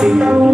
see.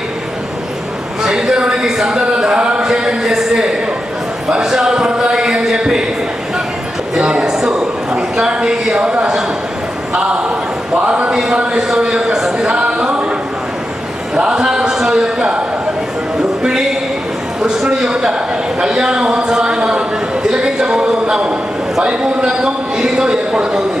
దీనితో ఏర్పడుతుంది.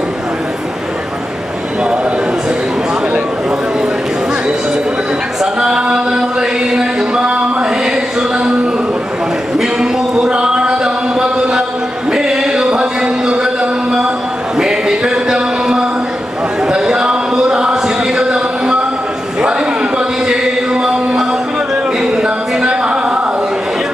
సనాతనైన ఇమామహేశ్వరం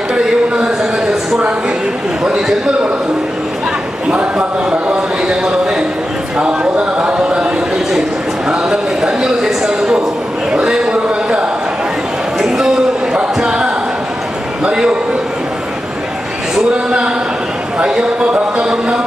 ఎక్కడ ఏమున్నదనే సంగతి తెలుసుకోవడానికి కొన్ని జన్మలు పడుతుంది. మనకు మాత్రం భగవంతుని ఈ జన్మలోనే ఆ బోధన భాగవతాన్ని వినిపించి మనందరినీ ధన్యులు చేసేందుకు హృదయపూర్వకంగా హిందూరు పక్షాన మరియు సూరన్న అయ్యప్ప భక్త బృందం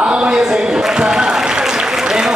ఆలమయ్య శైలి పక్షాన నేను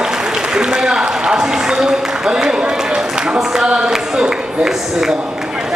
చిన్నగా ఆశీస్సులు మరియు నమస్కారాలు చేస్తూ జై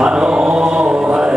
मनोहर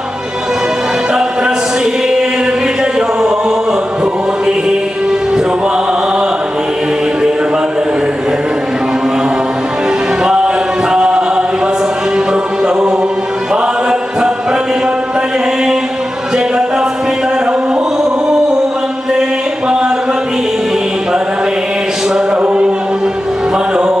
मनोहर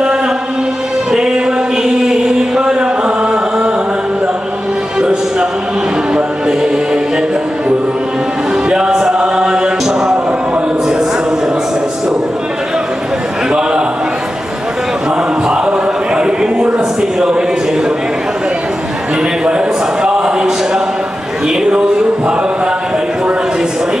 చేసుకొని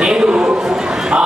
నేడు ఆ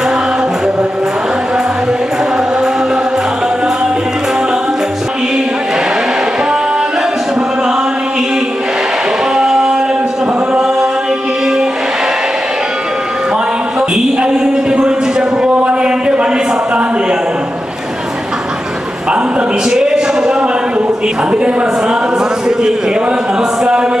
కేవలం నమస్కారమే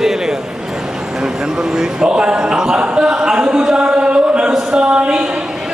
చేయాలి ఒక భర్త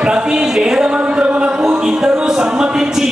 ప్రతి వేద మంత్రములకు ఇద్దరు సమ్మతించి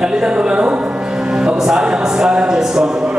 తల్లిదండ్రులను ఒకసారి నమస్కారం చేసుకోండి.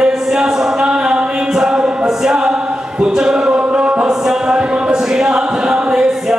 देवस्य संज्ञानामीं सागुप्तस्य पुच्छकुलगोत्रोद्धस्य तारिकुण्डश्रीनाथ नामधेयस्य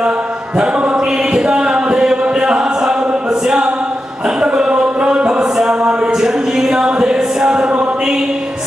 धर्मपत्नी लिखिता नामधेयपत्न्याः सागुप्तस्य अन्तकुलगोत्रोद्भवस्य मार्गे चिरञ्जीवी नामधेयस्य धर्मपत्नी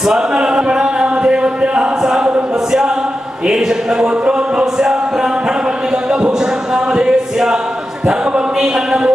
स्वर्णलक्ष्मणा नामधेयपत्न्याः सागुप्तस्य एषत्नगोत्रोद्भवस्य ब्राह्मणपत्नी गङ्गभूषणं नामधेयस्य धर्मपत्नी अन्नगो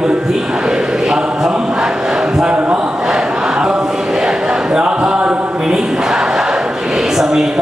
బుద్ధి అర్థం ధర్మ రాధారుక్మిణి సమేత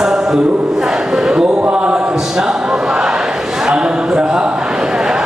సద్గురు గోపాలకృష్ణ అనుగ్రహ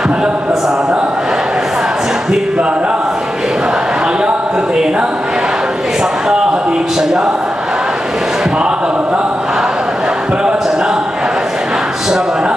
ఫలప్రసాద సిద్ధి ద్వారా మయా కృతేన సప్తాహ భాగవత ప్రవచన శ్రవణ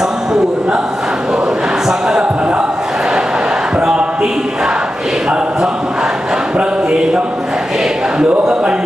సంపూర్ణ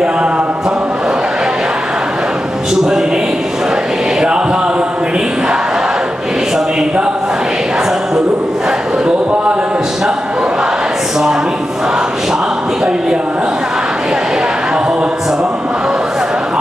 లోక కళ్యాణార్థం శుభదినే రాధారుక్మిణి సమేత సద్గురు గోపాలకృష్ణ స్వామి శాంతి కళ్యాణ మహోత్సవం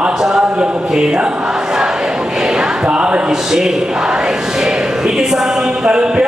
ఆచార్యముఖేన कारयिष्ये इति सङ्कल्प्य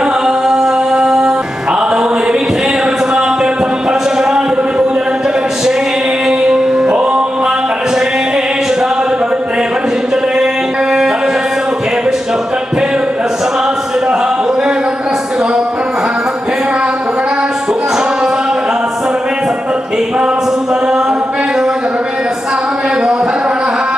सर्वे सप्तद्वीपाः सुन्दराः వేదో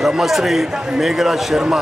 బ్రహ్మశ్రీ మేఘరాజ్ శర్మ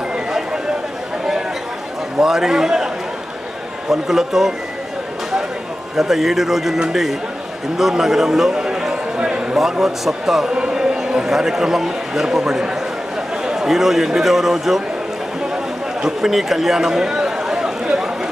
వారి పలుకులతో గత ఏడు రోజుల నుండి ఇందూర్ నగరంలో భాగవత్ సప్తా కార్యక్రమం జరపబడింది. ఈరోజు ఎనిమిదవ రోజు. రుక్మిణీ కళ్యాణము.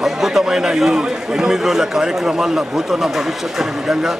అద్భుతమైన ఈ ఎనిమిది రోజుల కార్యక్రమాలు నా భూతో నా భవిష్యత్ అనే విధంగా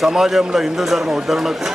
సమాజంలో హిందూ ధర్మ ఉద్ధరణకు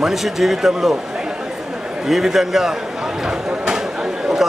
మనిషి జీవితంలో ఈ విధంగా ఒక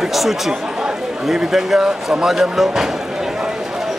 దిక్సూచి. ఏ విధంగా సమాజంలో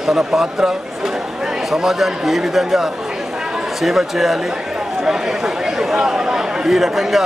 తన పాత్ర సమాజానికి ఏ విధంగా సేవ చేయాలి. ఈ రకంగా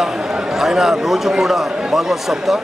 ఆయన రోజు కూడా భాగవత్ సప్తా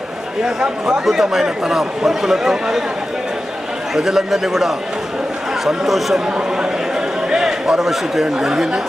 అద్భుతమైన తన పలుకులతో ప్రజలందరినీ కూడా సంతోషం పారవశ్యం చేయడం జరిగింది.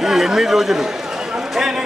ఈ ఎనిమిది రోజులు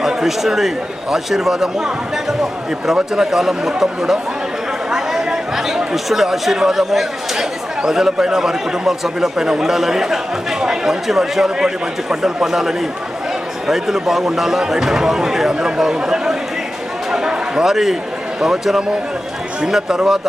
ఆ కృష్ణుడి ఆశీర్వాదము ఈ ప్రవచన కాలం మొత్తం కూడా కృష్ణుడి ఆశీర్వాదము ప్రజలపైన వారి కుటుంబాల సభ్యులపైన ఉండాలని మంచి వర్షాలు పడి మంచి పంటలు పండాలని రైతులు బాగుండాలా రైతులు బాగుంటే అందరం బాగుంటాం. వారి ప్రవచనము విన్న తర్వాత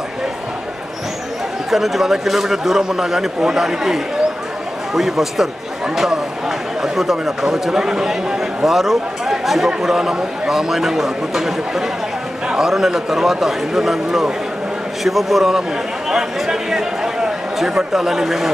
ఇక్కడ నుంచి వంద కిలోమీటర్ దూరం ఉన్నా కానీ పోవడానికి పోయి వస్తారు. అంతా అద్భుతమైన ప్రవచనం. వారు శివపురాణము రామాయణం కూడా అద్భుతంగా చెప్తారు. ఆరు నెలల తర్వాత హిందూ నగరంలో శివపురాణము చేపట్టాలని మేము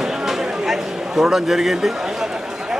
కోరడం జరిగింది.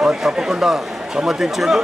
వారు తప్పకుండా సమ్మతించారు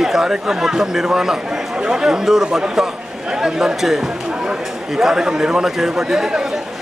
ఈ కార్యక్రమం మొత్తం నిర్వహణ ఇందూరు భక్త బృందంచే ఈ కార్యక్రమం నిర్వహణ చేయబడింది.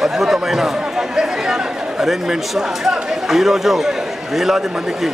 అద్భుతమైన అరేంజ్మెంట్స్ ఈరోజు వేలాది మందికి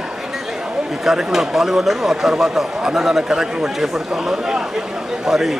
ఈ కార్యక్రమంలో పాల్గొన్నారు. ఆ తర్వాత అన్నదాన కార్యక్రమం చేపడుతున్నారు మరి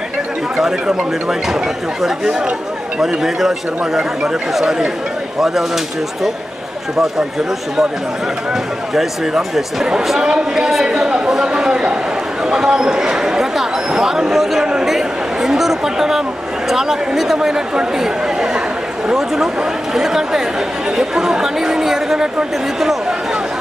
ఈ కార్యక్రమం నిర్వహించిన ప్రతి ఒక్కరికి మరి మేఘరాజ్ శర్మ గారికి మరొకసారి పాదావదనం చేస్తూ శుభాకాంక్షలు శుభాభినందనలు. జై శ్రీరామ్ జై శ్రీరామ్. గత వారం రోజుల నుండి ఇందూరు పట్టణం చాలా పునీతమైనటువంటి రోజులు. ఎందుకంటే ఎప్పుడూ కనివిని ఎరగనటువంటి రీతిలో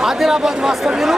ఆదిలాబాద్ వాస్తవ్యులు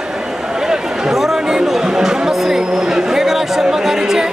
గౌరవనీయులు బ్రహ్మశ్రీ మేఘరాజ్ శర్మ గారిచే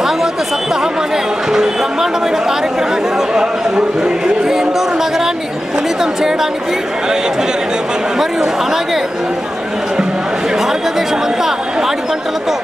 భాగవత సప్తాహం అనే బ్రహ్మాండమైన కార్యక్రమం ఈ ఇందూరు నగరాన్ని పునీతం చేయడానికి మరియు అలాగే భారతదేశం అంతా పాడి పంటలతో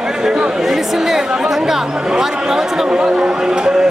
తెలిసిందే విధంగా వారి ప్రవచనం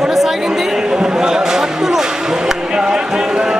కొనసాగింది భక్తులు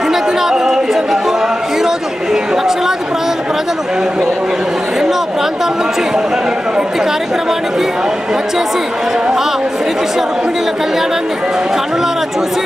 దినదినాభివృద్ధి చెందుతూ ఈరోజు లక్షలాది ప్రజలు ఎన్నో ప్రాంతాల నుంచి ఇట్టి కార్యక్రమానికి వచ్చేసి ఆ శ్రీకృష్ణ రుక్మిణీల కళ్యాణాన్ని కనులారా చూసి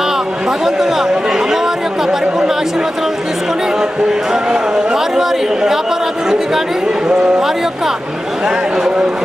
ఆ భగవంతుల అమ్మవారి యొక్క పరిపూర్ణ ఆశీర్వచనాలు తీసుకొని వారి వారి వ్యాపార అభివృద్ధి కానీ వారి యొక్క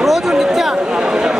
రోజు నిత్య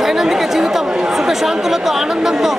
దైనందిక జీవితం సుఖశాంతులతో ఆనందంతో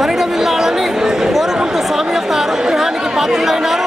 పరిడమిల్లాలని కోరుకుంటూ స్వామి యొక్క అనుగ్రహానికి పాత్రులైనారు.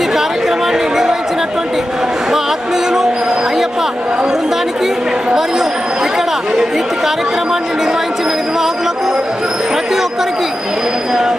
ఇట్టి కార్యక్రమాన్ని నిర్వహించినటువంటి మా ఆత్మీయులు అయ్యప్ప బృందానికి మరియు ఇక్కడ ఈ కార్యక్రమాన్ని నిర్వహించిన నిర్వాహకులకు ప్రతి ఒక్కరికి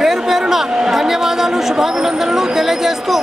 పేరు పేరున ధన్యవాదాలు శుభాభినందనలు తెలియజేస్తూ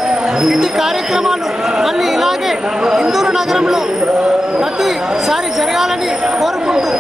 ఇంటి కార్యక్రమాలు మళ్ళీ ఇలాగే ఇందూరు నగరంలో ప్రతిసారి జరగాలని కోరుకుంటూ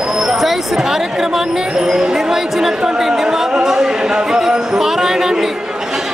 జైస్ కార్యక్రమాన్ని నిర్వహించినటువంటి నిర్వాహకులు పారాయణాన్ని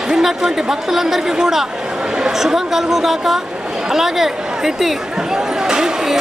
విన్నటువంటి భక్తులందరికీ కూడా శుభం కలుగుగాక. అలాగే ఇది ఈ- ఈ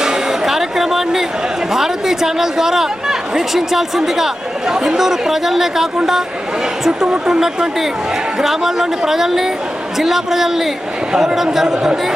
కార్యక్రమాన్ని భారతీ ఛానల్ ద్వారా వీక్షించాల్సిందిగా ఇందూరు ప్రజలనే కాకుండా చుట్టుముట్టున్నటువంటి గ్రామాల్లోని ప్రజల్ని జిల్లా ప్రజల్ని కోరడం జరుగుతుంది.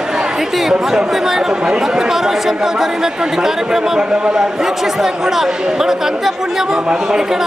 ఇటు భక్తిమైన భక్తి పారవశ్యంతో జరిగినటువంటి కార్యక్రమం వీక్షిస్తే కూడా మనకు అంతే పుణ్యము. ఇక్కడ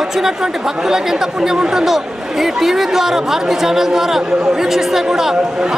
వచ్చినటువంటి భక్తులకు ఎంత పుణ్యం ఉంటుందో ఈ టీవీ ద్వారా భారతీ ఛానల్ ద్వారా వీక్షిస్తే కూడా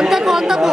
అంతకు అంతకు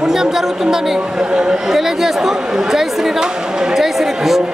పుణ్యం జరుగుతుందని తెలియజేస్తూ జై శ్రీరామ్ జై శ్రీకృష్ణ